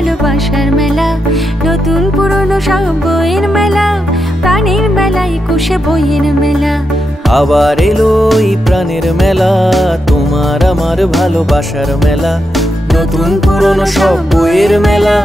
ভালোবাসার মেলা, নতুন পুরনো সব বইয়ের মেলা, প্রাণীর মেলায় একুশে বইয়ের মেলা। আবার এলো এই প্রাণের মেলা, তোমার আমার ভালোবাসার মেলা। নতুন পুরনো সব বইয়ের মেলা,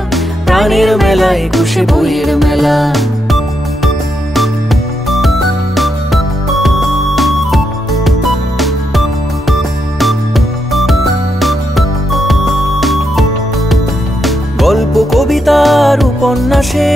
প্রাণের মেলা একুশে বইয়ের মেলা। উপন্যাসে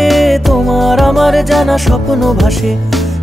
তোমার আমার জানা স্বপ্ন ভাসে।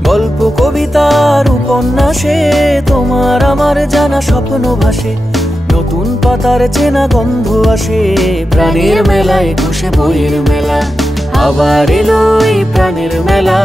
গল্প কবিতার উপন্যাসে তোমার আমার জানা স্বপ্ন ভাসে। নতুন পাতার চেনা গন্ধ আসে, প্রাণের মেলা একুশে বইয়ের মেলা। আবার এলো এই প্রাণের মেলা,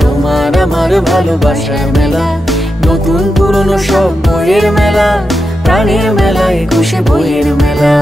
তোমার আমার ভালোবাসার মেলা। নতুন পুরনো সব বইয়ের মেলা, প্রাণের মেলায় একুশে বইয়ের মেলা।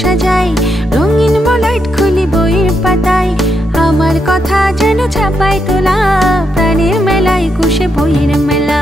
সাজাই, রঙিন মলাট খুলি বইয়ের পাতায়। আমার কথা যেন ছাপাই তোলা, প্রাণের মেলায় কুশে বইয়ের মেলা।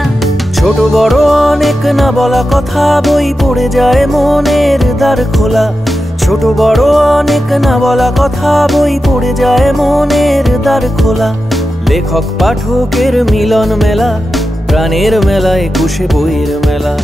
ছোট বড় অনেক না বলা কথা, বই পড়ে যায় মনের দ্বার খোলা। ছোট বড় অনেক না বলা কথা, বই পড়ে যায় মনের দ্বার খোলা। লেখক পাঠকের মিলন মেলা, প্রাণের মেলায় একুশে বইয়ের মেলা।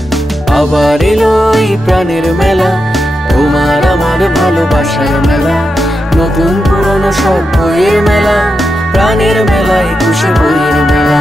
আবার এলো এই প্রাণের মেলা। তোমার আমার ভালোবাসার মেলা, নতুন পুরনো সব বইয়ের মেলা, প্রাণের মেলা একুশে বইয়ের মেলা।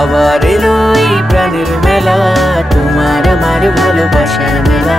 আবার এলো এই প্রাণের মেলা, তোমার আমার ভালোবাসার মেলা,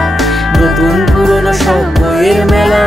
নতুন পুরনো সব বইয়ের মেলা,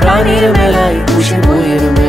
প্রাণের মেলা একুশে বইয়ের মেলা।